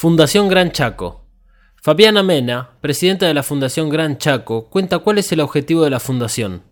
Fundación Gran Chaco. Fabiana Mena, presidenta de la Fundación Gran Chaco, cuenta cuál es el objetivo de la fundación.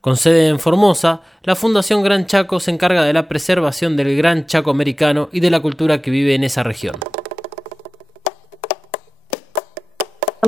Con sede en Formosa, la Fundación Gran Chaco se encarga de la preservación del Gran Chaco americano y de la cultura que vive en esa región.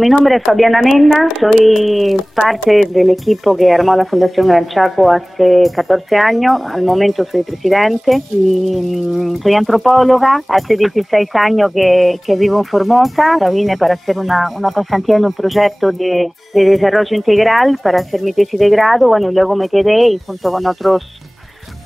Mi nombre es Fabiana Mena, soy parte del equipo que armó la Fundación Gran Chaco hace 14 años, al momento soy presidente y mm, soy antropóloga, hace 16 años que, vivo en Formosa, vine para hacer una, pasantía en un proyecto de, desarrollo integral para hacer mi tesis de grado, bueno, y luego me quedé y junto con otros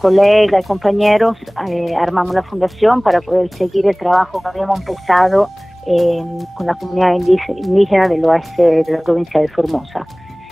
colegas y compañeros eh, armamos la fundación para poder seguir el trabajo que habíamos empezado con la comunidad indígena del oeste de la provincia de Formosa.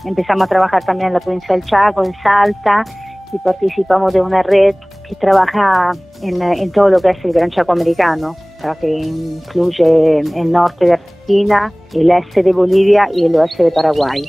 Empezamos a trabajar también en la provincia del Chaco, en Salta, y participamos de una red que trabaja en, todo lo que es el Gran Chaco americano, que incluye el norte de Argentina, el este de Bolivia y el oeste de Paraguay.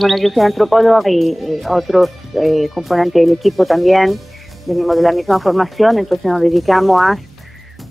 Bueno, yo soy antropóloga y, otros eh, componentes del equipo también venimos de la misma formación, entonces nos dedicamos a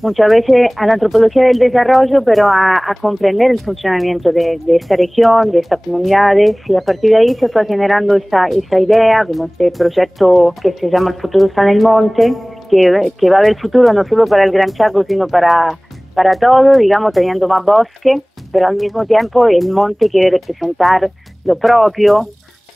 muchas veces a la antropología del desarrollo, pero a, comprender el funcionamiento de, esta región, de estas comunidades, y a partir de ahí se fue generando esa, esa idea, como este proyecto que se llama El futuro está en el monte, que, que va a haber futuro no solo para el Gran Chaco, sino para, para todo, digamos, teniendo más bosque, pero al mismo tiempo el monte quiere representar lo propio,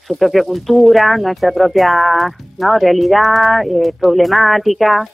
su propia cultura, nuestra propia realidad, eh, problemática,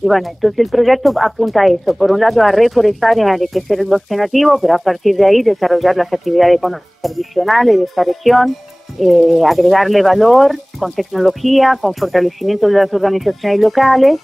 y bueno, entonces el proyecto apunta a eso, por un lado a reforestar y enriquecer el bosque nativo, pero a partir de ahí desarrollar las actividades tradicionales de esta región, eh, agregarle valor con tecnología, con fortalecimiento de las organizaciones locales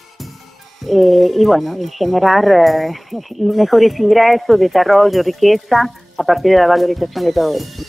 eh, y bueno, generar eh, mejores ingresos, desarrollo, riqueza a partir de la valorización de todo eso.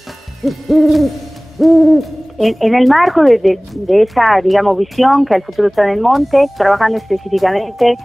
En, el marco de, esa, digamos, visión que el futuro está en el monte, trabajando específicamente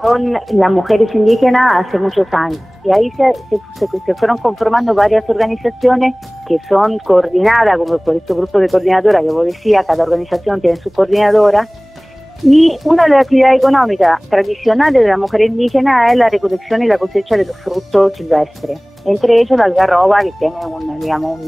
con las mujeres indígenas hace muchos años. Y ahí se, se, fueron conformando varias organizaciones que son coordinadas, como por estos grupos de coordinadora que vos decías, cada organización tiene su coordinadora. Y una de las actividades económicas tradicionales de las mujeres indígenas es la recolección y la cosecha de los frutos silvestres. Entre ellos la algarroba, que tiene una, digamos,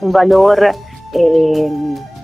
un valor eh,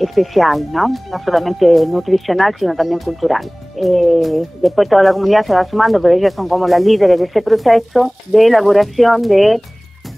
especial, ¿no? No solamente nutricional, sino también cultural. Eh, después toda la comunidad se va sumando, pero ellas son como las líderes de ese proceso de elaboración de,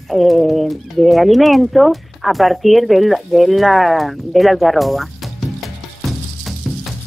eh, de alimentos a partir del, del, algarroba.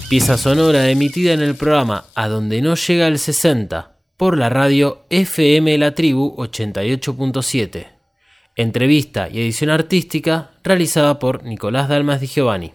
Pieza sonora emitida en el programa A donde no llega el 60 por la radio FM La Tribu 88.7. Entrevista y edición artística realizada por Nicolás Dalmas Di Giovanni.